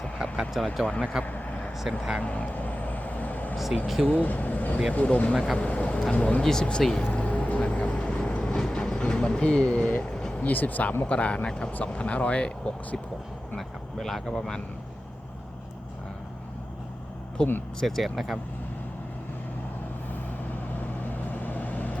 สภาพการจราจรนะครับ เส้นทางสีคิ้วเรียนอุดมนะครับทางหลวง 24 นะครับคืนวันที่ 23 มกรานะครับ 2566 นะครับ เวลาก็ประมาณทุ่มเศษๆนะครับ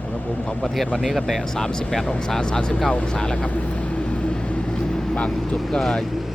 อุณหภูมิของประเทศวันนี้ก็แตะ 38 องศา 39 องศาแล้วครับ บางจุดก็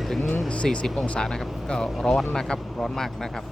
ถึง 40 องศานะครับ ก็ร้อนนะครับร้อนมากนะครับ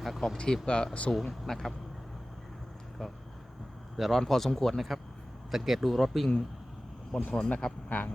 ค่าของชีพก็สูงนะครับก็เดือดร้อนพอสมควรนะครับ สังเกตดูรถวิ่งบนถนนนะครับห่าง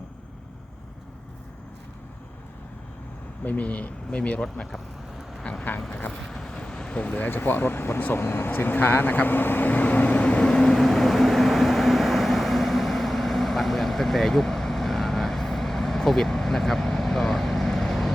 ไม่มีไม่มีรถนะครับห่างๆนะครับคงเหลือเฉพาะรถขนส่งสินค้านะครับบ้านเมืองตั้งแต่ยุค ควิดนะครับ ก็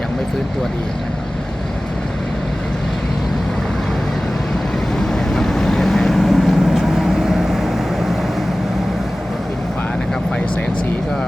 ยังไม่ฟื้นตัวดีนะครับรถวิ่งฝานะครับไฟแสงสีก็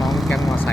น้องๆแก๊งมอไซ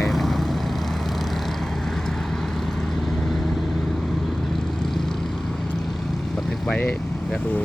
ค์นะดู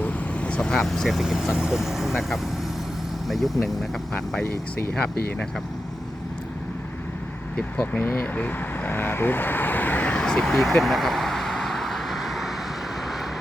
สภาพเศรษฐกิจสังคมนะครับ ในยุคหนึ่งนะครับผ่านไปอีก4-5ปีนะครับคลิปพวกนี้หรืออาหรือ10ปีขึ้นนะครับ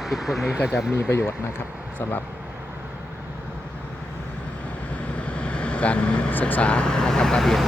คลิปพวกนี้ก็จะมีประโยชน์นะครับสำหรับ การศึกษานะครับอดีต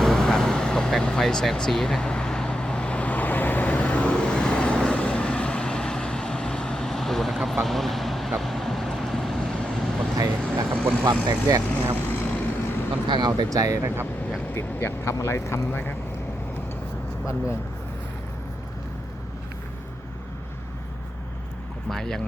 ดูการตกแต่งไฟแสงสีนะครับ ดูนะ ครับฝั่งนู้นกับคนไทยนะครับบนความแตกแยกนะครับค่อนข้างเอาแต่ใจนะครับ อยากติดอยากทำอะไรทำนะครับ บ้านเมืองกฎหมายยัง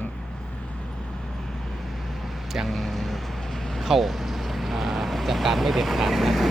ยังเข้าอ่าจัดการไม่เด็ดขาดนะครับ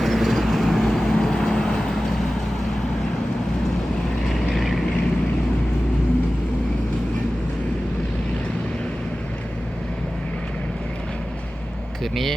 นนี้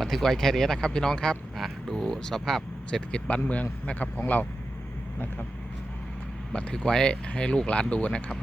บันทึกไว้แค่นี้นะครับพี่น้องครับดูสภาพเศรษฐกิจบ้านเมืองนะครับของเรานะครับ บันทึกไว้ให้ลูกหลานดูนะครับ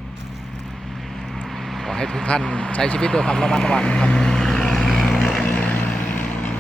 ขอให้ทุกท่านใช้ชีวิตด้วยความระมัดระวังครับ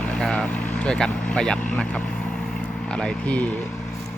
แล้วก็ช่วยกันประหยัดนะครับ อะไรที่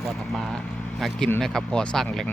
พอทำมาหากินนะครับ พอสร้างแหล่ง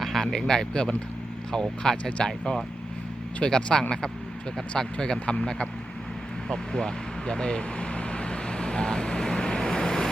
อาหารเองได้เพื่อบรรเทาค่าใช้จ่ายก็ช่วยกันสร้างนะครับ ช่วยกันสร้างช่วยกันทำนะครับครอบครัวจะได้อ่า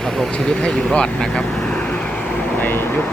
ดำรงชีวิตให้อยู่รอดนะครับ ในยุค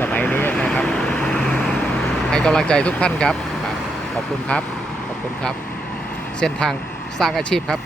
สมัยนี้นะครับ ให้กำลังใจทุกท่านครับ ขอบคุณครับ ขอบคุณครับ เส้นทางสร้างอาชีพครับ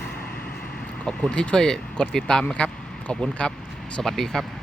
ขอบคุณที่ช่วยกดติดตามนะครับ ขอบคุณครับ สวัสดีครับ